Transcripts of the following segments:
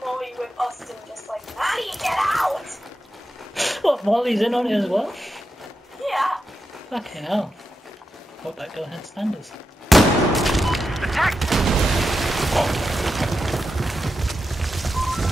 Molly with Austin just like, Maddie, get out! what, Molly's in on it as well? Yeah. Fucking hell. What that girl had standards. Attack! Oh.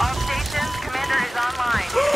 All stations, commander is online.